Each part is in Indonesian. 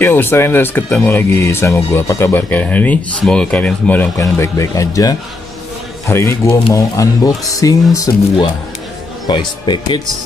Yo, Stranders ketemu lagi sama gue. Apa kabar kalian ini? Semoga kalian semua dalam keadaan baik-baik aja. Hari ini gue mau unboxing sebuah toys package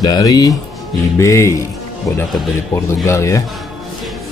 dari eBay. Gue dapat dari Portugal ya.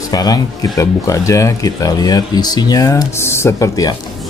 Sekarang kita buka aja, kita lihat isinya seperti apa.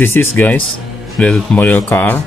This is guys the model car.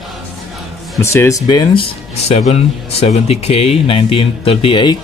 Mercedes-Benz 770K 1938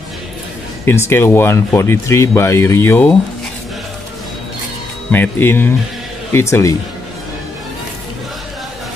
in scale 143 by Rio made in Italy.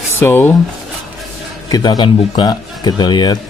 So kita akan buka kita lihat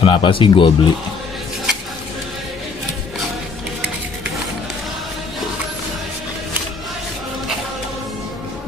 kenapa sih gue beli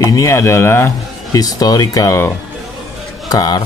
ini adalah historical car.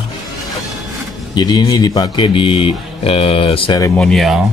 Jadi ini dipakai di uh, seremonial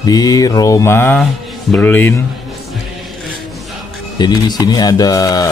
di Roma Berlin. Jadi di sini ada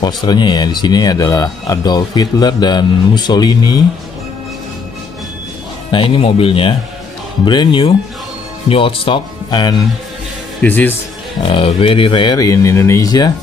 posternya ya. Di sini adalah Adolf Hitler dan Mussolini. Nah ini mobilnya. Brand new new old stock and this is uh, very rare in Indonesia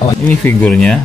Oh, ini figurnya.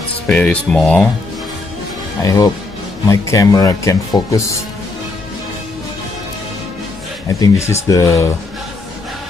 It's very small. I hope my camera can focus. I think this is the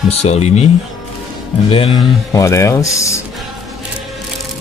Mussolini. And then what else?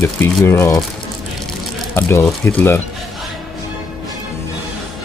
The figure of Adolf Hitler.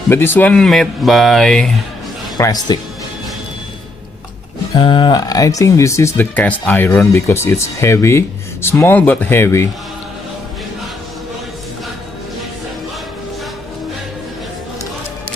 But this one made by plastic. Uh, I think this is the cast iron because it's heavy, small but heavy.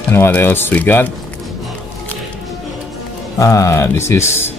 And what else we got? Ah, this is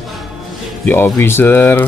the officer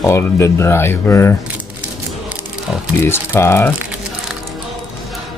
or the driver of this car.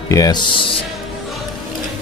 Yes,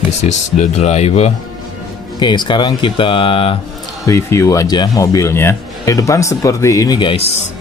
this is the driver. Oke, sekarang kita review aja mobilnya. Di depan seperti ini guys.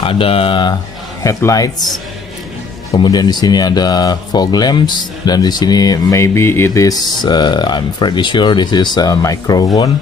Ada headlights. Kemudian di sini ada fog lamps dan di sini maybe it is uh, I'm pretty sure this is a microphone.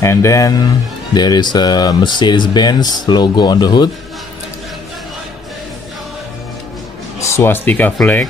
And then there is a Mercedes-Benz logo on the hood. Swastika flag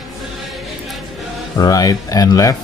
right and left.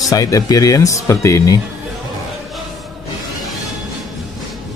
Side appearance seperti ini.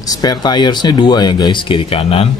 Spare tiresnya dua ya guys kiri kanan.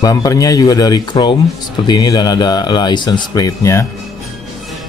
Bumpernya juga dari chrome seperti ini dan ada license plate nya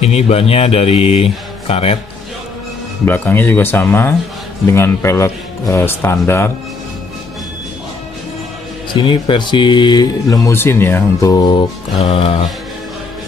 ini bannya dari karet. Belakangnya juga sama dengan pelek uh, standar sini versi lemusin ya untuk uh,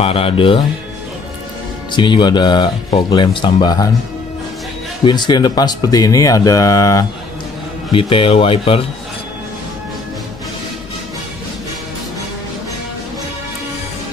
parade. Sini juga ada fog lamps tambahan. Windscreen depan seperti ini ada detail wiper.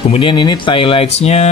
Kemudian ini tail lights-nya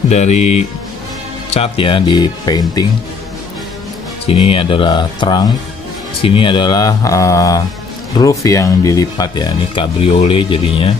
dari cat ya di painting. Sini adalah trunk. Sini adalah uh, roof yang dilipat ya. Ini cabriolet jadinya.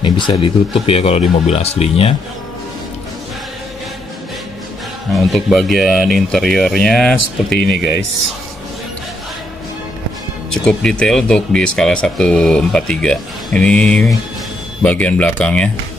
Ini bisa ditutup ya kalau di mobil aslinya. Nah, untuk bagian interiornya seperti ini guys. Cukup detail untuk di skala 143 ini bagian belakangnya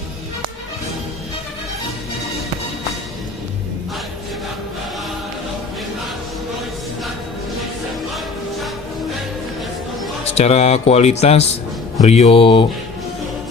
secara kualitas Rio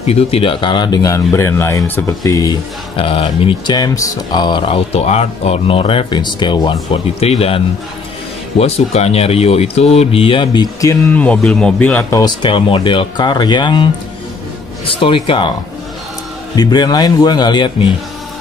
itu tidak kalah dengan brand lain seperti uh, Mini Champs or Auto Art or No Rev in scale 143 dan gue sukanya Rio itu dia bikin mobil-mobil atau scale model car yang historical. Di brand lain gue nggak lihat nih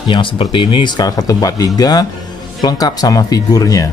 yang seperti ini skala 143 lengkap sama figurnya.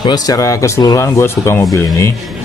Well secara keseluruhan gue suka mobil ini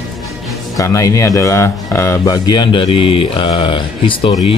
karena ini adalah uh, bagian dari uh, history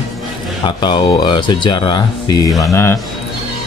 atau uh, sejarah di mana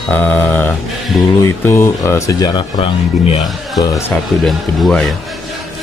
uh, dulu itu uh, sejarah perang dunia ke satu dan kedua ya.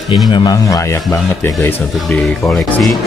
Ini memang layak banget ya guys untuk dikoleksi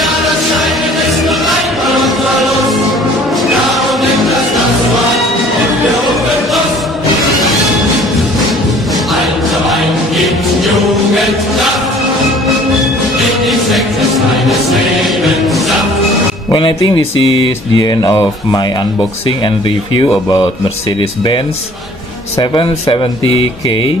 Well, I think this is the end of my unboxing and review about Mercedes-Benz 770K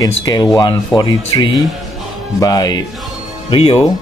in scale 143 by Rio.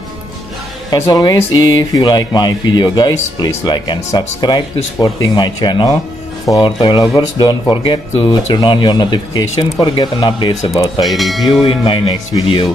As always, if you like my video guys, please like and subscribe to supporting my channel. For toy lovers, don't forget to turn on your notification for getting updates about toy review in my next video.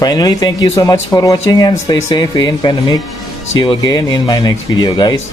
Finally, thank you so much for watching and stay safe in pandemic. See you again in my next video guys.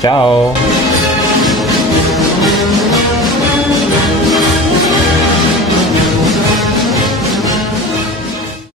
Ciao!